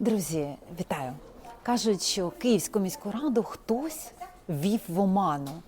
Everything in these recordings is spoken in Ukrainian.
Друзі, вітаю! Кажуть, що Київську міську раду хтось вів в оману.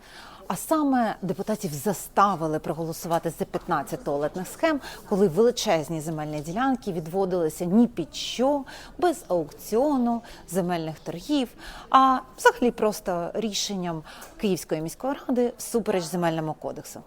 А саме депутатів заставили проголосувати за 15 туалетних схем, коли величезні земельні ділянки відводилися ні під що, без аукціону, земельних торгів, а взагалі просто рішенням Київської міської ради всупереч земельному кодексу.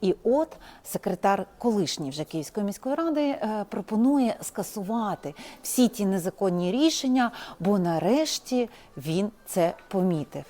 І от секретар колишній вже Київської міської ради е, пропонує скасувати всі ті незаконні рішення, бо нарешті він це помітив.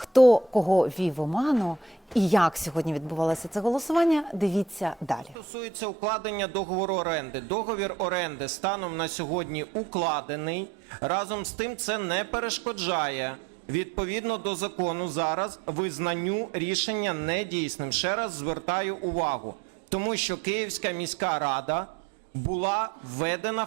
Хто кого вів оману і як сьогодні відбувалося це голосування, дивіться далі. Стосується укладення договору оренди. Договір оренди станом на сьогодні укладений. Разом з тим, це не перешкоджає відповідно до закону зараз визнанню рішення недійсним. Ще раз звертаю увагу, тому що Київська міська рада була введена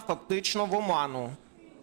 фактично в оману.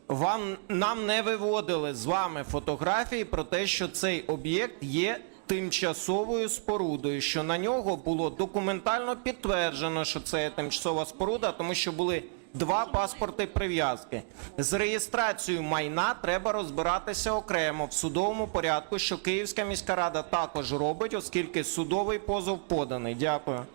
Вам нам не виводили з вами фотографії про те, що цей об'єкт є тимчасовою спорудою, що на нього було документально підтверджено, що це тимчасова споруда, тому що були два паспорти прив'язки. З реєстрацією майна треба розбиратися окремо в судовому порядку, що Київська міська рада також робить, оскільки судовий позов поданий. Дякую.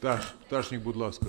Таш, Ташнік, будь ласка.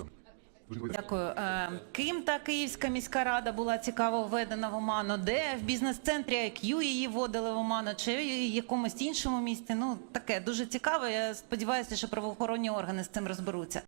Дякую. Е, Ким та Київська міська рада була цікаво введена в оману? Де в бізнес-центрі IQ її вводили в оману, чи в якомусь іншому місці? Ну таке дуже цікаво. Я сподіваюся, що правоохоронні органи з цим розберуться.